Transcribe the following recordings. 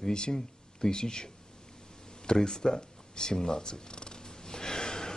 58 тисяч 317.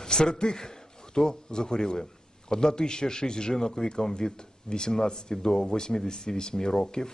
Серед тих, хто захворіли, 1006 жінок віком від 18 до 88 років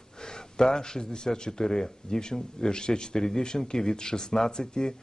та 64, дівчин, е, 64 дівчинки від 16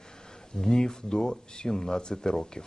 днів до 17 років.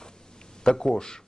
Також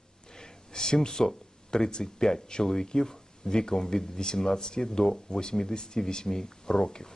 735 чоловіків віком від 18 до 88 років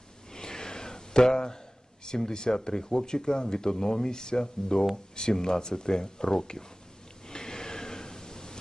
та 73 хлопчика від 1 місяця до 17 років.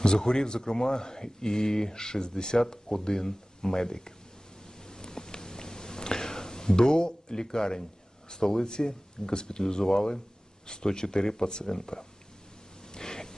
Захворів, зокрема, і 61 медик. До лікарень столиці госпіталізували 104 пацієнта.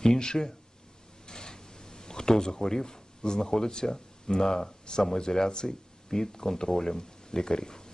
Інші, хто захворів, знаходиться на самоізоляції під контролем лікарів.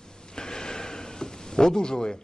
Одужали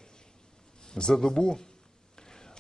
за добу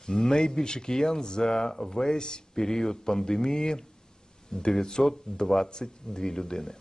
найбільше киян за весь період пандемії 922 людини.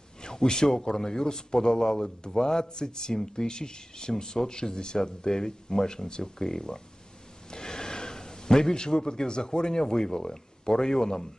Усього коронавірус подолали 27 тисяч 769 мешканців Києва. Найбільше випадків захворювання виявили по районам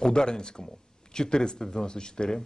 у Дарницькому 494,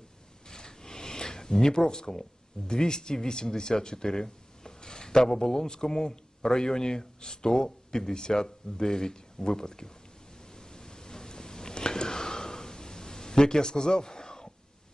Дніпровському 284 та в Оболонському районі 159 випадків. Як я сказав,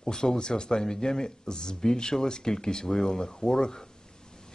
у столиці останніми днями збільшилась кількість виявлених хворих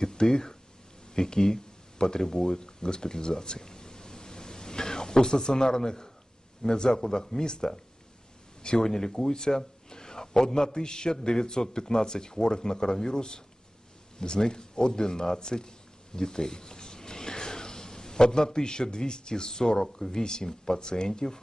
і тих, які потребують госпіталізації. У стаціонарних медзакладах міста сьогодні лікується 1915 хворих на коронавірус, з них 11 дітей. 1248 пацієнтів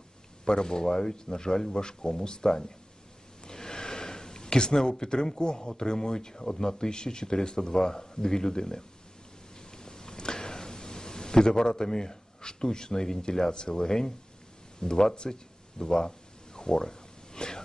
перебувають, на жаль, в важкому стані. Кисневу підтримку отримують 1402 людини. Під апаратами штучної вентиляції легень 22 хворих.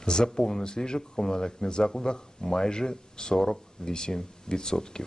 Заповненість ліжок в комунальних медзакладах майже 48%.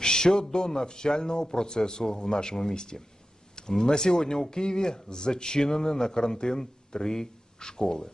Щодо навчального процесу в нашому місті. На сьогодні у Києві зачинені на карантин три школи.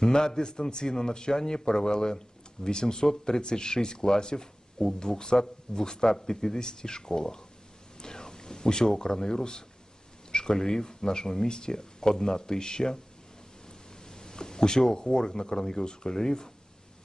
На дистанційне навчання перевели 836 класів у 200 250 школах. Усього коронавірус школярів в нашому місті 1 тисяча. Усього хворих на коронавірус школярів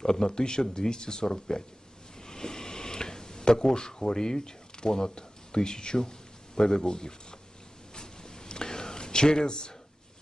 1245. Також хворіють понад тисячу педагогів. Через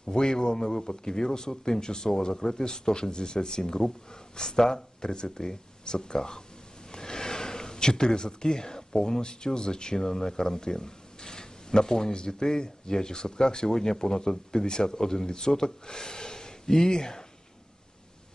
виявлені випадки вірусу тимчасово закриті 167 груп в 130 садках. Чотири садки повністю зачинені карантин. Наповненість дітей в дитячих садках сьогодні понад 51%. І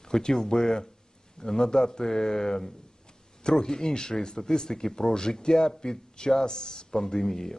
хотів би надати трохи іншої статистики про життя під час пандемії.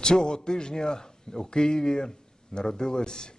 Цього тижня у Києві народилось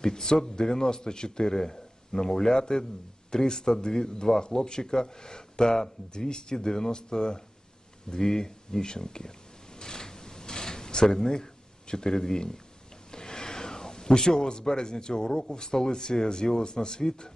594 немовляти, 302 хлопчика та 292 дівчинки. Серед них 4 двійні. Усього з березня цього року в столиці з'явилось на світ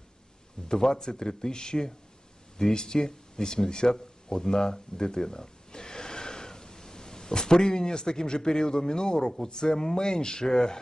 23 тисячі 281 дитина. В порівнянні з таким же періодом минулого року це менше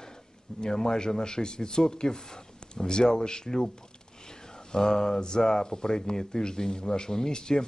е, майже на 6% взяли шлюб е, за попередній тиждень в нашому місті.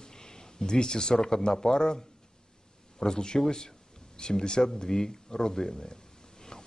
241 пара розлучилось 72 родини.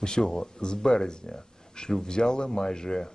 Усього з березня шлюб взяли майже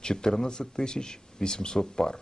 14 тисяч 800 пар.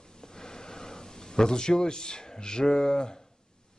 Розлучилось вже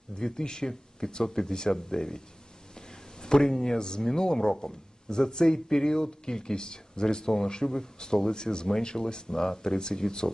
2559. В порівнянні з минулим роком за цей період кількість зареєстрованих шлюбів в столиці зменшилась на 30%.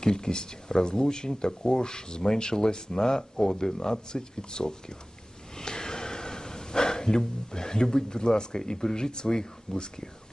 Кількість розлучень також зменшилась на 11%. Люб, любіть, будь ласка, і бережіть своїх близьких.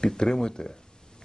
Підтримуйте,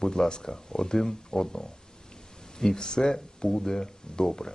будь ласка, один одного. І все буде добре.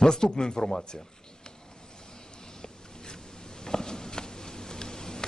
Наступна інформація.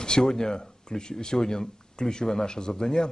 Сьогодні, ключ, сьогодні ключове наше завдання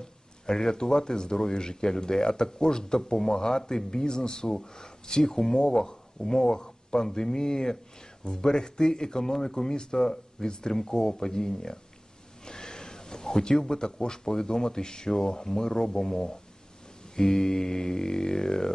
рятувати здоров'я життя людей, а також допомагати бізнесу в цих умовах, умовах пандемії, вберегти економіку міста від стрімкого падіння. Хотів би також повідомити, що ми робимо і е,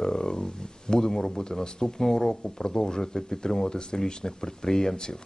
будемо робити наступного року, продовжувати підтримувати столічних підприємців.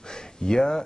Я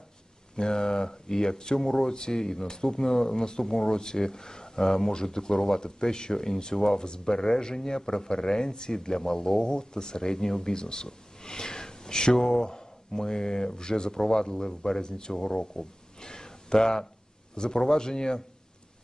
е, і як в цьому році, і в наступному, році е, можу декларувати те, що ініціював збереження преференцій для малого та середнього бізнесу, що ми вже запровадили в березні цього року, та запровадження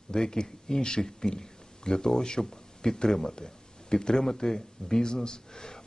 деяких інших пільг для того, щоб підтримати, підтримати бізнес,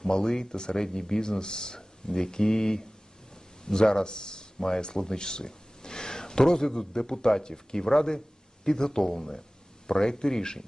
малий та середній бізнес, який зараз має складні часи. До розгляду депутатів Київради підготовлені проекти рішень,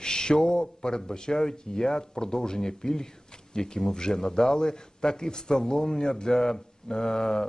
що передбачають як продовження пільг, які ми вже надали, так і встановлення для е,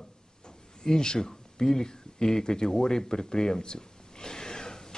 інших пільг і категорій підприємців.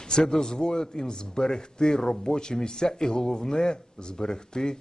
Це дозволить їм зберегти робочі місця і головне зберегти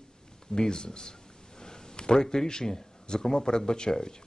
бізнес. Проекти рішень, зокрема, передбачають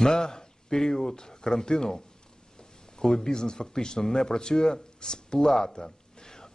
на період карантину, коли бізнес фактично не працює, сплата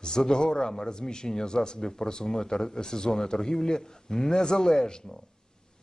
за договорами розміщення засобів пересувної сезонної торгівлі незалежно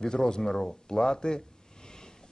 від розміру плати,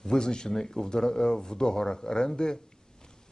визначений в е, договорах оренди,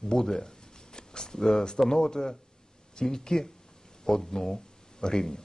буде е, становити тільки одну гривню,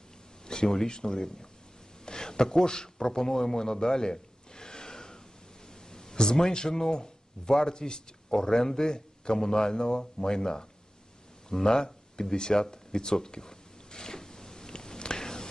символічну гривню. Також пропонуємо і надалі зменшену вартість оренди комунального майна на 50%.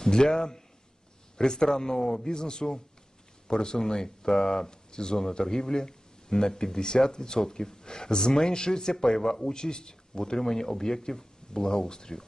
Для ресторанного бізнесу, пересувної та сезонної торгівлі на 50% зменшується пайова участь в утриманні об'єктів благоустрою.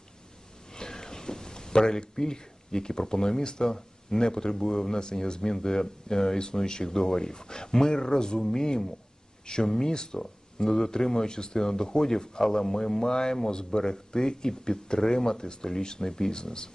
Перелік пільг, які пропонує місто, не потребує внесення змін до е, існуючих договорів. Ми розуміємо, що місто не дотримує частину доходів, але ми маємо зберегти і підтримати столічний бізнес.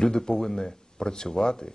Люди повинні працювати,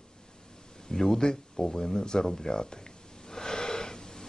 люди повинні заробляти.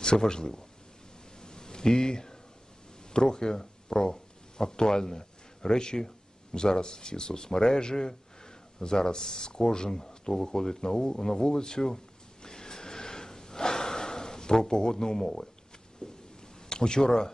Це важливо. І трохи про актуальні речі. Зараз всі соцмережі, зараз кожен, хто виходить на вулицю, про погодні умови. Учора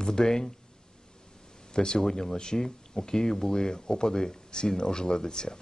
в день та сьогодні вночі у Києві були опади сильна ожеледиця.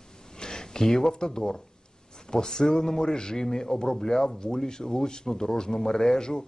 Київавтодор в посиленому режимі обробляв вуличну дорожню мережу.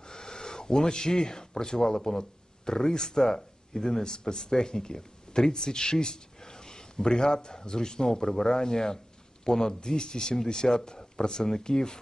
Уночі працювали понад 300 єдиниць спецтехніки, 36 бригад зручного прибирання, понад 270 працівників.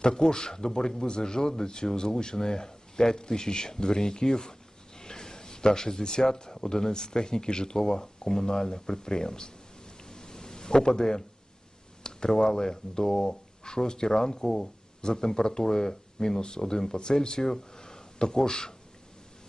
Також до боротьби з желедицею залучені 5 тисяч дверників та 60 одиниць техніки житлово-комунальних підприємств. Опади тривали до 6 ранку за температурою мінус 1 по Цельсію. Також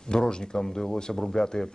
дорожникам довелося обробляти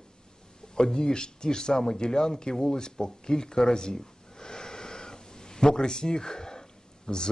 одні ж ті ж самі ділянки вулиць по кілька разів. Мокрий сніг з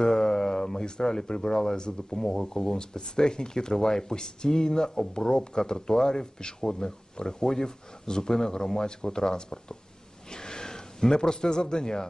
магістралі прибирали за допомогою колон спецтехніки. Триває постійна обробка тротуарів, пішохідних переходів, зупинок громадського транспорту. Непросте завдання.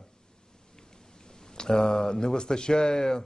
Е, Не вистачає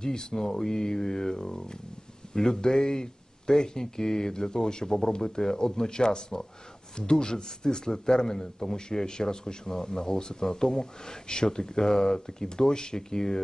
дійсно і е, людей, техніки для того, щоб обробити одночасно в дуже стислі терміни, тому що я ще раз хочу наголосити на тому, що е, такий дощ, який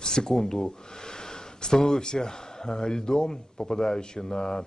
в секунду становився льдом, попадаючи на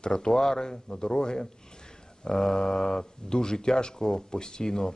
тротуари, на дороги. Дуже тяжко постійно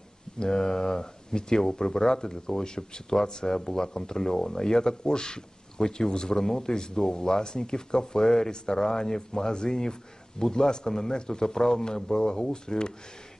миттєво прибирати для того, щоб ситуація була контрольована. Я також хотів звернутися до власників кафе, ресторанів, магазинів будь ласка, не нехтуйте правилами благоустрою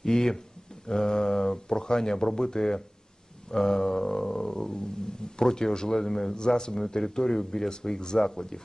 і е, прохання обробити е, протиожеледними засобами територію біля своїх закладів.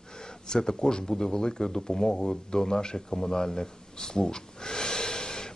Це також буде великою допомогою до наших комунальних служб.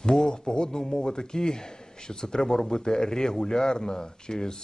Бо погодні умови такі, що це треба робити регулярно через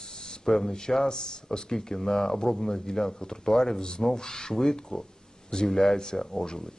певний час, оскільки на оброблених ділянках тротуарів знов швидко з'являється ожили.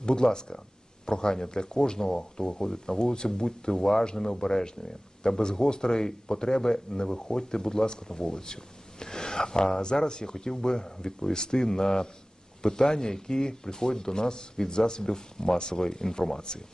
Будь ласка, прохання для кожного, хто виходить на вулицю, будьте уважними, обережними. Та без гострої потреби не виходьте, будь ласка, на вулицю. А зараз я хотів би відповісти на питання, які приходять до нас від засобів масової інформації.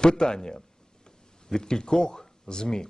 Питання від кількох ЗМІ.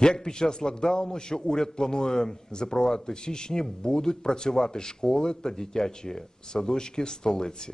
Як під час локдауну, що уряд планує запровадити в січні, будуть працювати школи та дитячі садочки столиці?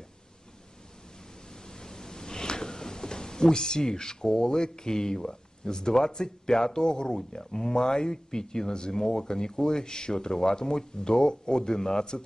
Усі школи Києва з 25 грудня мають піти на зимові канікули, що триватимуть до 11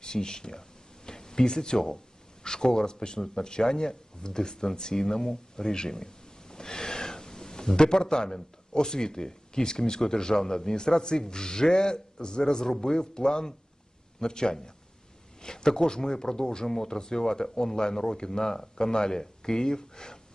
січня. Після цього школи розпочнуть навчання в дистанційному режимі. Департамент освіти Київської міської державної адміністрації вже розробив план навчання. Також ми продовжуємо транслювати онлайн уроки на каналі Київ.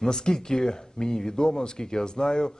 Наскільки мені відомо, наскільки я знаю,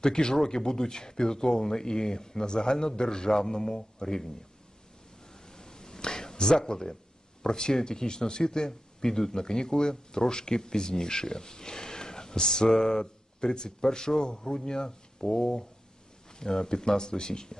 такі ж уроки будуть підготовлені і на загальнодержавному рівні. Заклади професійної технічної освіти підуть на канікули трошки пізніше. З 31 грудня по е, 15 січня.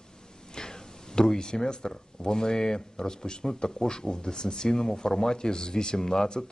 Другий семестр вони розпочнуть також у дистанційному форматі з 18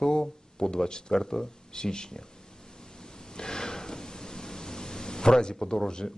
по 24 січня. В разі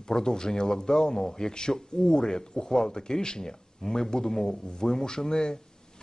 продовження локдауну, якщо уряд ухвалить таке рішення, ми будемо вимушені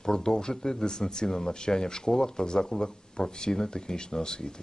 продовжити дистанційне навчання в школах та в закладах професійної технічної освіти.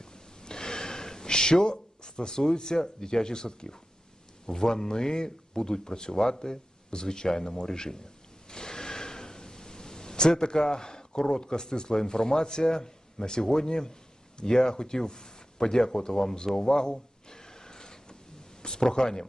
Що стосується дитячих садків, вони будуть працювати в звичайному режимі. Це така коротка стисла інформація на сьогодні. Я хотів подякувати вам за увагу з проханням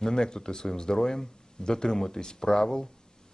не нехтуйте своїм здоров'ям, дотримуйтесь правил,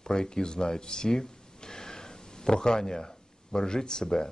про які знають всі. Прохання бережіть себе.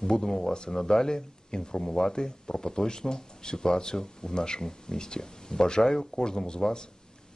Будемо вас і надалі інформувати про поточну ситуацію в нашому місті. Бажаю кожному з вас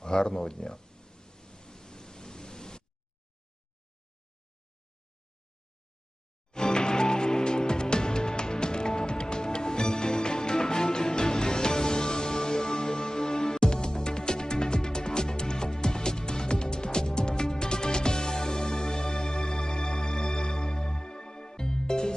гарного дня.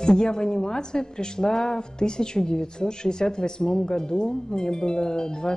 Я в анимацию пришла в 1968 году. Мне было 20